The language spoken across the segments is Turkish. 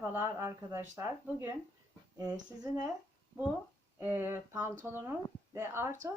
Merhabalar arkadaşlar. Bugün e, sizinle bu e, pantolonun ve artı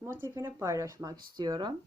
motifini paylaşmak istiyorum.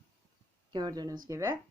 Gördüğünüz gibi.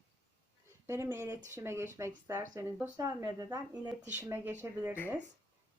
Benimle iletişime geçmek isterseniz sosyal medyadan iletişime geçebilirsiniz.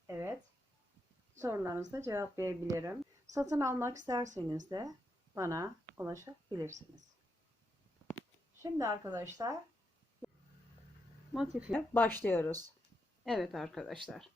Evet. Sorularınızı cevaplayabilirim. Satın almak isterseniz de bana ulaşabilirsiniz. Şimdi arkadaşlar motifi başlıyoruz. Evet arkadaşlar.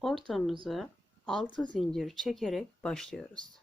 Ortamızı 6 zincir çekerek başlıyoruz.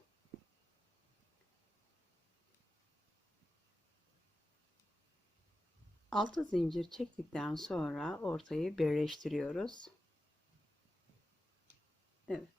Altı zincir çektikten sonra ortayı birleştiriyoruz. Evet.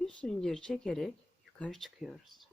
3 zincir çekerek yukarı çıkıyoruz.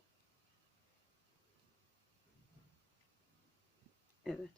Evet.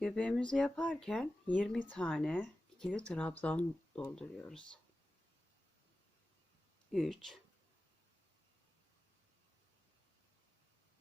Göbeğimizi yaparken 20 tane ikili trabzan dolduruyoruz. 3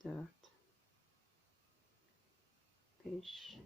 4 5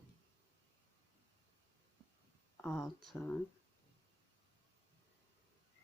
6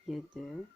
7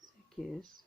8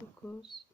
9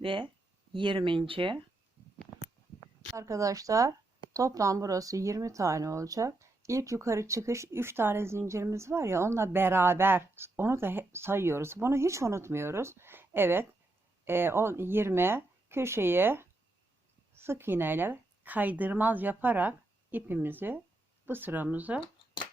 ve 20. Arkadaşlar toplam burası 20 tane olacak. İlk yukarı çıkış 3 tane zincirimiz var ya onunla beraber onu da sayıyoruz. Bunu hiç unutmuyoruz. Evet e, o 20 köşeyi sık iğneyle kaydırmaz yaparak ipimizi bu sıramızı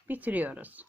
bitiriyoruz.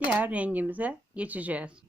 Diğer rengimize geçeceğiz.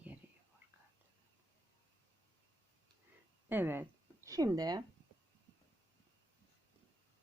Evet. Şimdi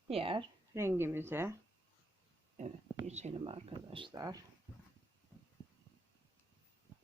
diğer rengimize evet geçelim arkadaşlar.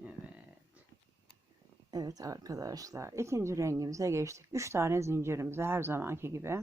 Evet. Evet arkadaşlar. ikinci rengimize geçtik. 3 tane zincirimize her zamanki gibi.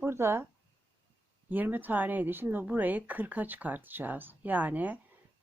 Burada 20 taneydi. Şimdi burayı 40'a çıkartacağız. Yani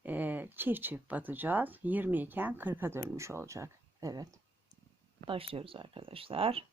e, çift çift batacağız. 20 iken 40'a dönmüş olacak. Evet. Başlıyoruz arkadaşlar.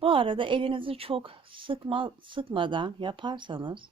Bu arada elinizi çok sıkma, sıkmadan yaparsanız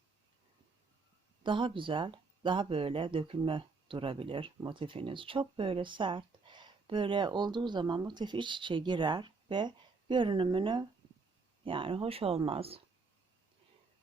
daha güzel, daha böyle dökülme durabilir motifiniz. Çok böyle sert, böyle olduğu zaman motif iç içe girer ve görünümünü yani hoş olmaz.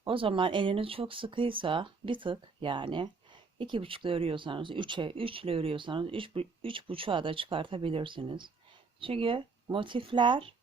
O zaman eliniz çok sıkıysa bir tık yani iki buçukla örüyorsanız 3'e, 3 ile örüyorsanız 3, 3 buçuğa da çıkartabilirsiniz. Çünkü motifler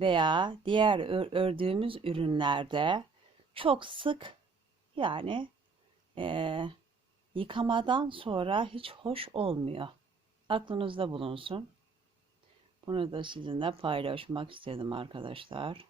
veya diğer ördüğümüz ürünlerde çok sık yani e, yıkamadan sonra hiç hoş olmuyor. Aklınızda bulunsun. Bunu da sizinle paylaşmak istedim arkadaşlar.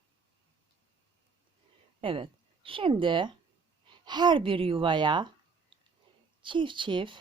Evet. Şimdi her bir yuvaya çift çift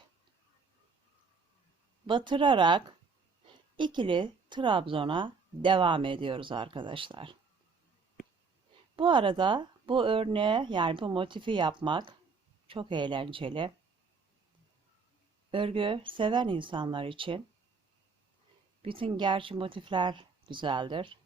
batırarak ikili trabzona devam ediyoruz arkadaşlar. Bu arada bu örneğe yani bu motifi yapmak çok eğlenceli. Örgü seven insanlar için bütün gerçi motifler güzeldir.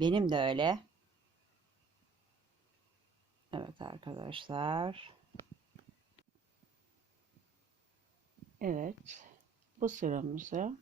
Benim de öyle. Evet arkadaşlar. Evet. Bu sıramızı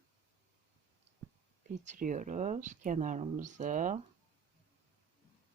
bitiriyoruz. Kenarımızı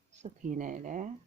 sık iğneyle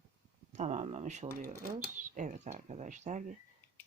tamamlamış oluyoruz. Evet arkadaşlar.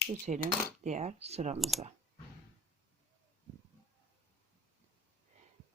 Geçelim diğer sıramıza.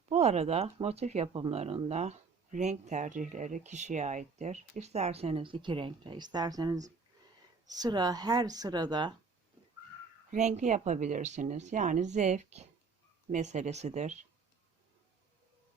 Bu arada motif yapımlarında renk tercihleri kişiye aittir. İsterseniz iki renkle, isterseniz sıra her sırada renkli yapabilirsiniz. Yani zevk meselesidir.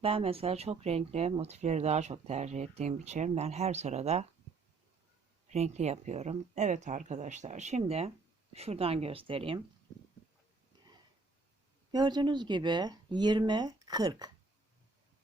Ben mesela çok renkli motifleri daha çok tercih ettiğim için ben her sırada renkli yapıyorum. Evet arkadaşlar şimdi şuradan göstereyim. Gördüğünüz gibi 20 40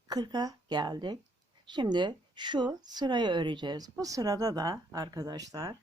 40'a geldik. Şimdi şu sırayı öreceğiz. Bu sırada da arkadaşlar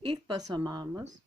ilk basamağımız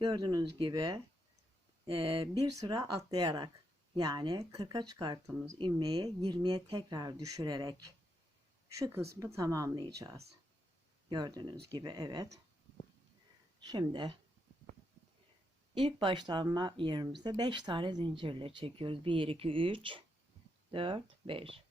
Gördüğünüz gibi e, bir sıra atlayarak yani 40'a çıkarttığımız ilmeği 20'ye tekrar düşürerek şu kısmı tamamlayacağız. Gördüğünüz gibi evet. Şimdi ilk başlanma yerimizde 5 tane zincirle çekiyoruz. 1 2 3 4 5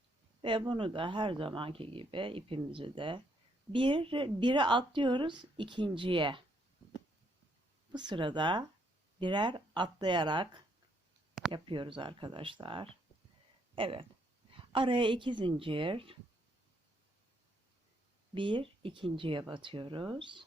ve bunu da her zamanki gibi ipimizi de bir bire atlıyoruz ikinciye. Bu sırada birer atlayarak yapıyoruz arkadaşlar. Evet. Araya iki zincir. Bir ikinciye batıyoruz.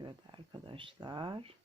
Evet arkadaşlar.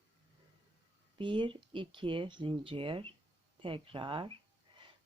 Bir iki zincir. Tekrar.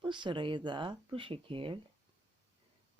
Bu sırayı da bu şekil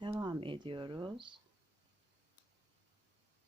devam ediyoruz.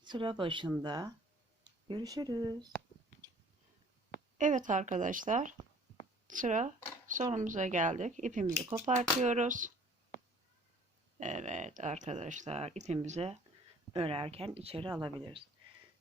Sıra başında görüşürüz. Evet arkadaşlar. Sıra sonumuza geldik. İpimizi kopartıyoruz. Evet arkadaşlar ipimizi örerken içeri alabiliriz.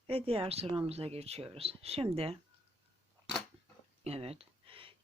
Ve diğer sıramıza geçiyoruz. Şimdi evet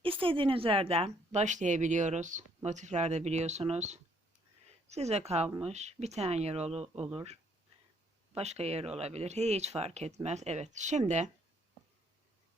istediğiniz yerden başlayabiliyoruz. Motiflerde biliyorsunuz. Size kalmış. Biten yer olur. Başka yer olabilir. Hiç fark etmez. Evet şimdi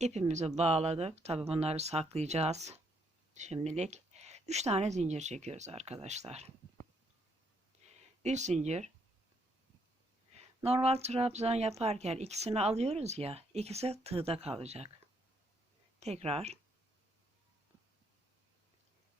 ipimizi bağladık. Tabi bunları saklayacağız. Şimdilik 3 tane zincir çekiyoruz arkadaşlar. 3 zincir. Normal trabzan yaparken ikisini alıyoruz ya. ikisi tığda kalacak. Tekrar.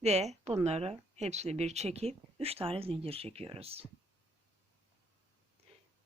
Ve bunları hepsini bir çekip 3 tane zincir çekiyoruz.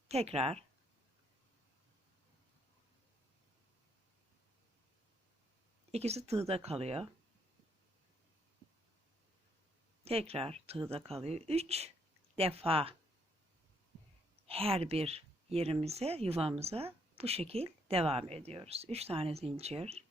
Tekrar. İkisi tığda kalıyor. Tekrar tığda kalıyor. 3 defa her bir yerimize, yuvamıza bu şekil devam ediyoruz. 3 tane zincir.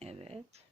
Evet.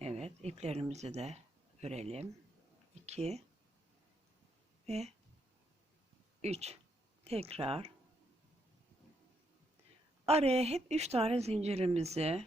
Evet, iplerimizi de örelim. 2 ve 3. Tekrar araya hep 3 tane zincirimizi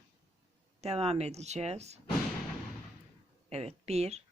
devam edeceğiz. Evet, 1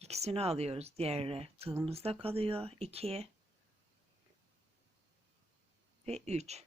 ikisini alıyoruz. Diğeri tığımızda kalıyor. 2 ve 3.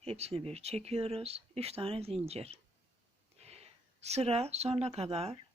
Hepsini bir çekiyoruz. 3 tane zincir. Sıra sonuna kadar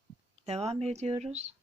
devam ediyoruz.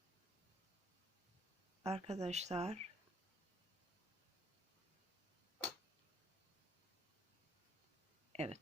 Arkadaşlar Evet.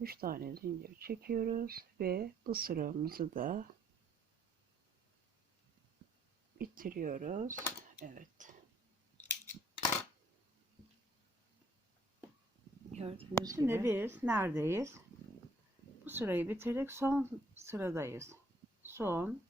Üç tane zincir çekiyoruz ve bu sıramızı da bitiriyoruz. Evet. Gördüğünüz Şimdi gibi. biz neredeyiz? Bu sırayı bitirdik. Son sıradayız. Son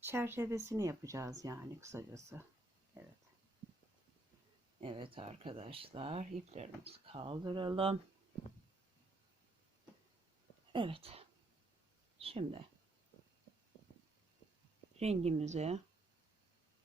çerçevesini yapacağız yani kısacası. Evet. Evet arkadaşlar iplerimizi kaldıralım. Evet. Şimdi rengimizi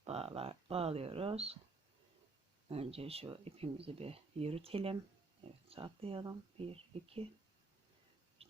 bağlar, bağlıyoruz. Önce şu ipimizi bir yürütelim. Evet saklayalım. 1, 2,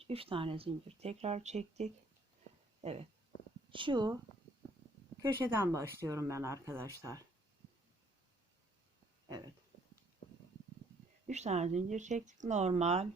3 tane zincir tekrar çektik. Evet. Şu köşeden başlıyorum ben arkadaşlar. Evet. 3 tane zincir çektik. Normal.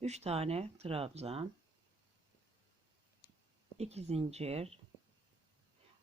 3 tane trabzan. 2 zincir.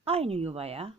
Aynı yuvaya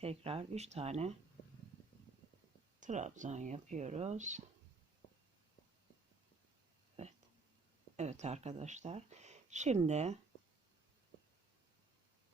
tekrar 3 tane trabzan yapıyoruz. Evet. Evet arkadaşlar. Şimdi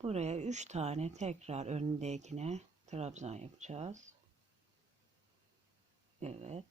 buraya 3 tane tekrar önündekine trabzan yapacağız. Evet.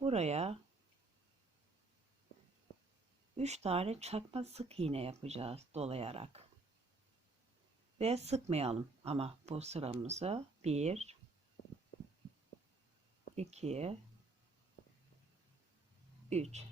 Buraya 3 tane çakma sık iğne yapacağız dolayarak ve sıkmayalım ama bu sıramızı 1 2 3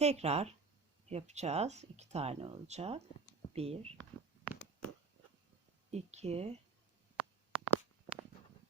Tekrar yapacağız. İki tane olacak. Bir, iki,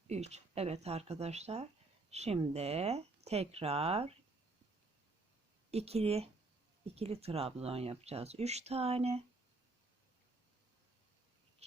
üç. Evet arkadaşlar. Şimdi tekrar ikili ikili trabzan yapacağız. Üç tane.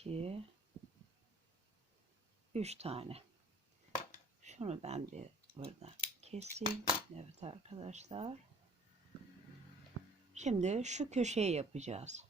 İki, üç tane. Şunu ben bir burada keseyim. Evet arkadaşlar. Şimdi şu köşeyi yapacağız.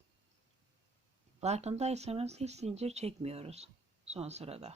Farkındaysanız hiç zincir çekmiyoruz son sırada.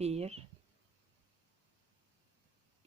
1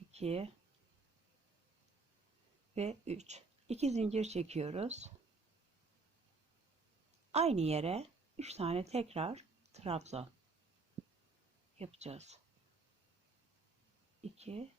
2 ve 3. 2 zincir çekiyoruz. Aynı yere 3 tane tekrar trabzan yapacağız. 2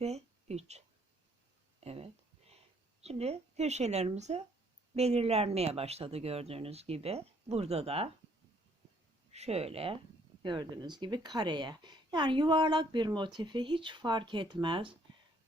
ve 3. Evet. Şimdi köşelerimizi belirlenmeye başladı gördüğünüz gibi. Burada da şöyle gördüğünüz gibi kareye yani yuvarlak bir motifi hiç fark etmez.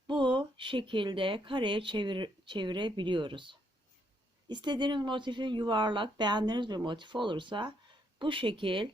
Bu şekilde kareye çevir, çevirebiliyoruz. İstediğiniz motifin yuvarlak, beğendiğiniz bir motif olursa bu şekil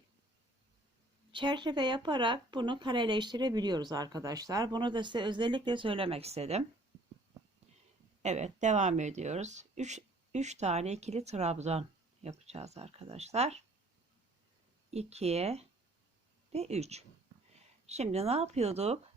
çerçeve yaparak bunu kareleştirebiliyoruz arkadaşlar. Bunu da size özellikle söylemek istedim. Evet devam ediyoruz. 3 3 tane ikili trabzan yapacağız arkadaşlar. 2 ve 3. Şimdi ne yapıyorduk?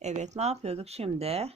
Evet ne yapıyorduk şimdi?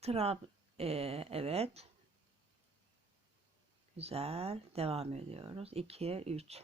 Trab e, evet. Güzel. Devam ediyoruz. 2 3.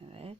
Evet.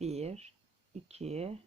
1 2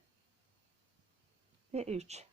ve 3.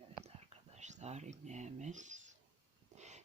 Evet arkadaşlar ilmeğimiz.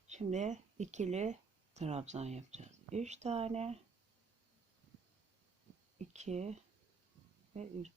Şimdi ikili trabzan yapacağız. 3 tane 2 ve 3.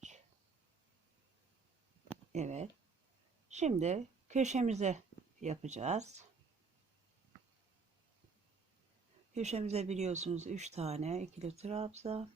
Evet. Şimdi köşemize yapacağız. Köşemize biliyorsunuz 3 tane ikili trabzan,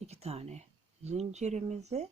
2 tane zincirimizi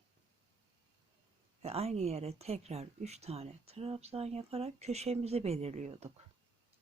ve aynı yere tekrar 3 tane trabzan yaparak köşemizi belirliyorduk.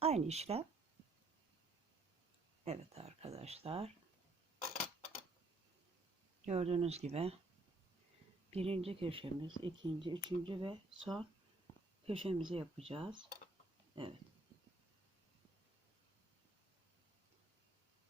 Aynı işlem. Evet arkadaşlar. Gördüğünüz gibi birinci köşemiz, ikinci, üçüncü ve son köşemizi yapacağız. Evet.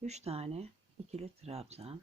3 tane ikili trabzan.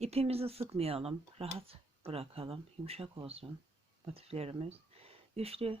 İpimizi sıkmayalım. Rahat bırakalım. Yumuşak olsun motiflerimiz. Üçlü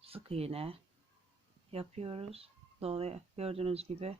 sık iğne yapıyoruz. Dolayı gördüğünüz gibi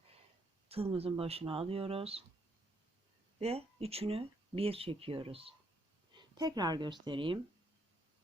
tığımızın başına alıyoruz. Ve üçünü bir çekiyoruz. Tekrar göstereyim.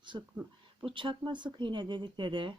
Sık, bu çakma sık iğne dedikleri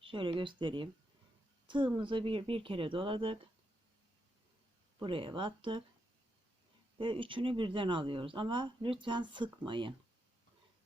şöyle göstereyim. Tığımızı bir, bir kere doladık. Buraya battık. Ve üçünü birden alıyoruz. Ama lütfen sıkmayın.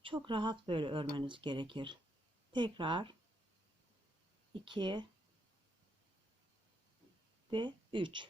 Çok rahat böyle örmeniz gerekir. Tekrar 2 ve 3.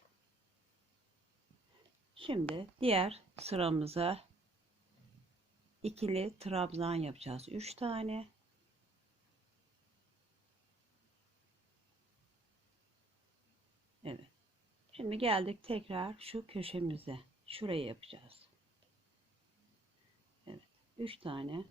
Şimdi diğer sıramıza ikili trabzan yapacağız. 3 tane. Evet. Şimdi geldik tekrar şu köşemize. Şurayı yapacağız. Evet. 3 tane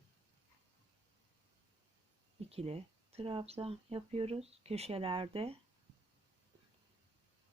ikili trabzan yapıyoruz. Köşelerde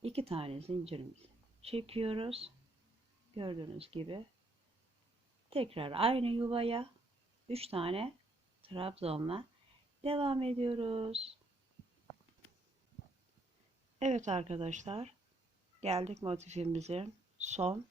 iki tane zincirimizi çekiyoruz. Gördüğünüz gibi tekrar aynı yuvaya 3 tane trabzanla devam ediyoruz. Evet arkadaşlar geldik motifimizin son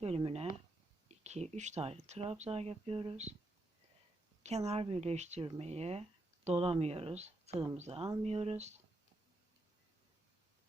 bölümüne 2 3 tane trabzan yapıyoruz. Kenar birleştirmeyi dolamıyoruz. Tığımızı almıyoruz.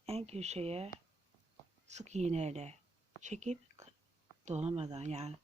En köşeye sık iğneyle çekip dolamadan yani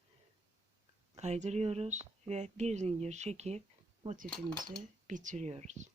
kaydırıyoruz ve bir zincir çekip motifimizi bitiriyoruz.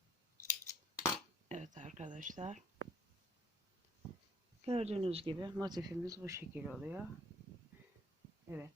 Evet arkadaşlar. Gördüğünüz gibi motifimiz bu şekil oluyor. Evet.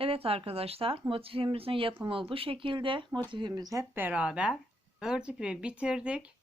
Evet arkadaşlar motifimizin yapımı bu şekilde. Motifimiz hep beraber ördük ve bitirdik.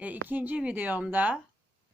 E, ikinci videomda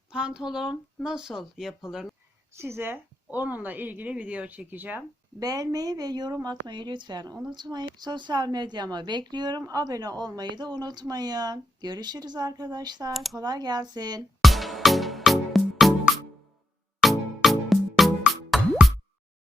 pantolon nasıl yapılır size onunla ilgili video çekeceğim. Beğenmeyi ve yorum atmayı lütfen unutmayın. Sosyal medyama bekliyorum. Abone olmayı da unutmayın. Görüşürüz arkadaşlar. Kolay gelsin.